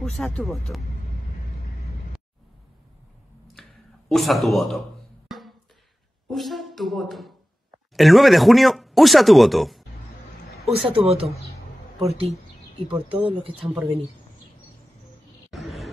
Usa tu voto. Usa tu voto. Usa tu voto. El 9 de junio, usa tu voto. Usa tu voto. Por ti y por todos los que están por venir.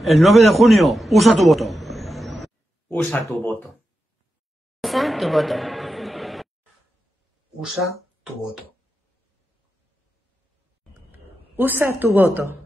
El 9 de junio, usa tu voto. Usa tu voto. Usa tu voto. Usa tu voto. Usa tu voto.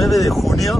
El 9 de junio,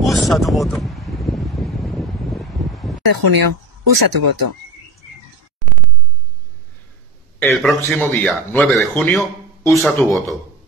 usa tu voto. de junio, usa tu voto. El próximo día, 9 de junio, usa tu voto.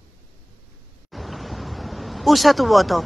Usa tu voto.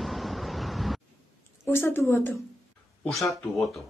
Usa tu voto. Usa tu voto.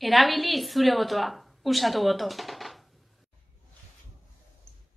Erabili zure botoa. Usa tu voto.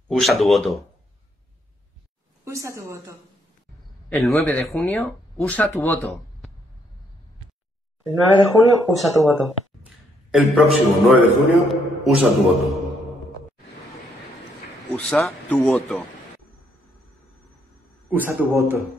Usa tu voto. Usa tu voto. El 9 de junio, usa tu voto. El 9 de junio, usa tu voto. El próximo 9 de junio, usa tu voto. Usa tu voto. Usa tu voto.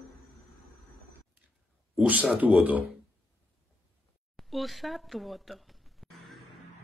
Usa tu voto. Usa tu voto.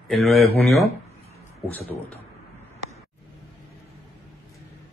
El 9 de junio, usa tu voto.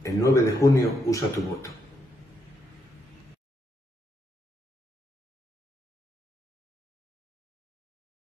El 9 de junio, usa tu voto.